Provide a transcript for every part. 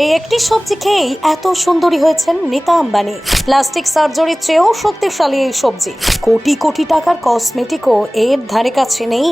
এই একটি সবজি খেয়েই এত সুন্দরী হয়েছেন নিতা আম্বানি। প্লাস্টিক সার্জারির চেয়েও শক্তিশালী এই সবজি। কোটি কোটি টাকার কসমেটিকও এর ধারে কাছে নেই।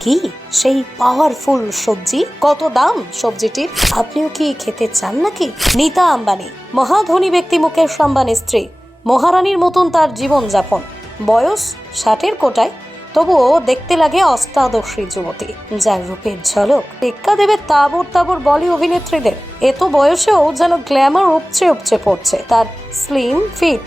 কি? সেই পাওয়ারফুল সবজি? কত দাম সবজিটির? আপনিও কি খেতে চান নাকি? নিতা আম্বানি, মহাধনী ব্যক্তি মুকেশ আম্বানির স্ত্রী। মহারানীর মতন তার জীবনযাপন। বয়স ষাটের কোটায়। তবুও দেখতে লাগে অষ্টাদশী যুবতী, যার রূপের ঝলক। টেক্কা দেবে তাবর তাবর বলি অভিনেত্রীদের। এত বয়সেও যেন গ্ল্যামার উপচে উপচে পড়ছে। তার স্লিম ফিট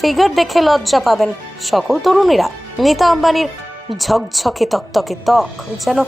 ফিগার দেখে লজ্জা পাবেন সকল তরুণীরা। নীতা আম্বানির ঝকঝকে তকতকে ত্বক যেন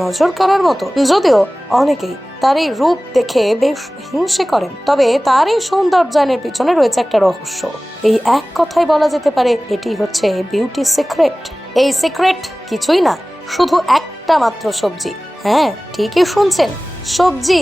নজর কাড়ার মতো। যদিও অনেকেই তার এই রূপ দেখে বেশ হিংসে করেন, তবে তার এই সৌন্দর্যায়নের পিছনে রয়েছে একটা রহস্য। এই এক কথায় বলা যেতে পারে এটি হচ্ছে বিউটি সিক্রেট এই সিক্রেট কিছুই না, শুধু একটা মাত্র সবজি। হ্যাঁ ঠিকই শুনছেন। সবজি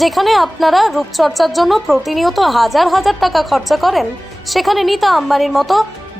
যেখানে আপনারা রূপচর্চার জন্য প্রতিনিয়ত হাজার হাজার টাকা খরচা করেন, সেখানে নিতা আম্বানির মতো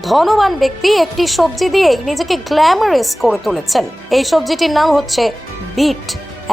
ধনবান ব্যক্তি একটি সবজি দিয়ে নিজেকে গ্ল্যামারাস করে তুলেছেন। এই সবজিটির নাম হচ্ছে বিট।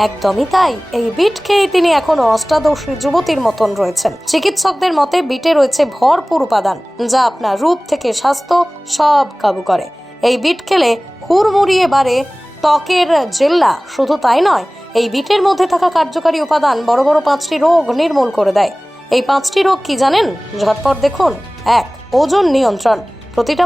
একদমই তাই, এই বিট খেয়ে তিনি এখন অষ্টাদশী যুবতীর মতন রয়েছেন। চিকিৎসকদের মতে, বিটে রয়েছে ভরপুর উপাদান, যা আপনার রূপ থেকে স্বাস্থ্য সব কাবু করে। এই বিট খেলে হুড়মুড়িয়ে বাড়ে ত্বকের জেল্লা। শুধু তাই নয়, এই বিটের মধ্যে থাকা কার্যকারী উপাদান বড় বড় পাঁচটি রোগ নির্মূল করে দেয়। এই পাঁচটি রোগ কি জানেন? ঝটপট দেখুন। এক, ওজন নিয়ন্ত্রণ। প্রতিটা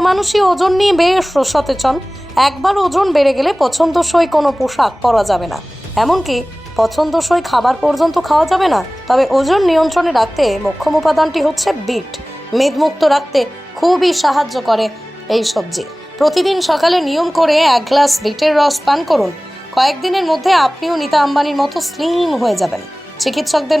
মানুষই ওজন নিয়ে বেশ সচেতন। একবার ওজন বেড়ে গেলে পছন্দসই কোনো পোশাক পরা যাবে না। এমনকি পছন্দসই খাবার পর্যন্ত খাওয়া যাবে না। তবে ওজন নিয়ন্ত্রণে রাখতে মোক্ষম উপাদানটি হচ্ছে বিট। মেদমুক্ত রাখতে খুবই সাহায্য করে এই সবজি। প্রতিদিন সকালে নিয়ম করে এক গ্লাস বিটের রস পান করুন। কয়েকদিনের মধ্যে আপনিও নিতা আম্বানির মতো স্লিম হয়ে যাবেন। চিকিৎসকদের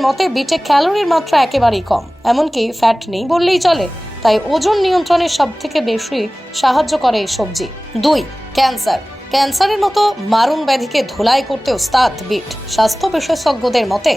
মতে বিটে ক্যালোরির মাত্রা একেবারেই কম। এমনকি ফ্যাট নেই বললেই চলে। তাই ওজন নিয়ন্ত্রণে সব থেকে বেশি সাহায্য করে এই সবজি। দুই, ক্যান্সার। ক্যান্সারের মতো মারণ ব্যাধিকে ধুলাই করতে ওস্তাদ বিট। স্বাস্থ্য বিশেষজ্ঞদের মতে,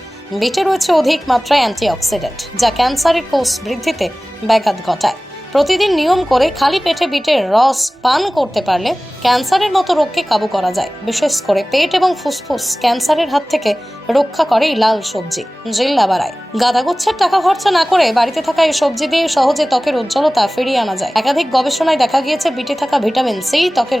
বিটে রয়েছে অধিক মাত্রায় অ্যান্টিঅক্সিডেন্ট, যা ক্যান্সারের কোষ বৃদ্ধিতে ব্যাঘাত ঘটায়। প্রতিদিন নিয়ম করে খালি পেটে বিটের রস পান করতে পারলে ক্যান্সারের মতো রোগকে কাবু করা যায়। বিশেষ করে পেট এবং ফুসফুস ক্যান্সারের হাত থেকে রক্ষা করে লাল সবজি জিল্লা বাড়ায় গাদাগুচ্ছের টাকা খরচা না করে বাড়িতে থাকা এই সবজি দিয়ে সহজে ত্বকের উজ্জ্বলতা ফিরিয়ে আনা যায়। একাধিক গবেষণায় দেখা গিয়েছে বিটে থাকা ভিটামিন সি ত্বকের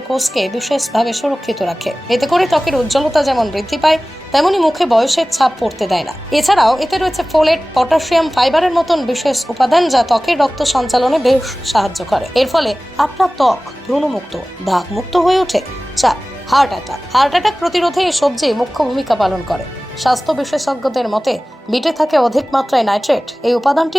কোষকে বিশেষভাবে সুরক্ষিত রাখে। এতে করে ত্বকের উজ্জ্বলতা যেমন বৃদ্ধি পায় তেমনি মুখে বয়সের ছাপ পড়তে দেয় না। এছাড়াও এতে রয়েছে ফোলেট, পটাশিয়াম, ফাইবারের মতন বিশেষ উপাদান যা ত্বকের রক্ত সঞ্চালনে বেশ সাহায্য করে। এর ফলে আপনার ত্বক ভ্রূণমুক্ত, দাগমুক্ত হয়ে ওঠে। চার, হার্ট অ্যাটাক। হার্ট অ্যাটাক প্রতিরোধে এই সবজি মুখ্য ভূমিকা পালন করে। স্বাস্থ্য বিশেষজ্ঞদের মতে, বিটে থাকে অধিক মাত্রায় নাইট্রেট। এই উপাদানটি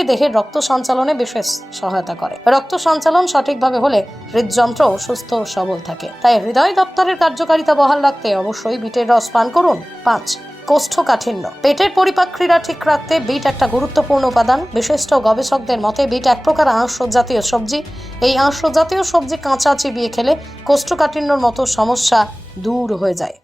দেহের রক্ত সঞ্চালনে বিশেষ সহায়তা করে। রক্ত সঞ্চালন সঠিকভাবে হলে হৃদযন্ত্র সুস্থ ও সবল থাকে। তাই হৃদয় দপ্তরের কার্যকারিতা বহাল রাখতে অবশ্যই বিটের রস পান করুন। পাঁচ, কোষ্ঠকাঠিন্য। পেটের পরিপাক্রিয়া ঠিক রাখতে বিট একটা গুরুত্বপূর্ণ উপাদান। বিশিষ্ট গবেষকদের মতে, বিট এক প্রকার আঁশ জাতীয় সবজি। এই আঁশ জাতীয় সবজি কাঁচা চিবিয়ে খেলে কোষ্ঠকাঠিন্যর মতো সমস্যা দূর হয়ে যায়।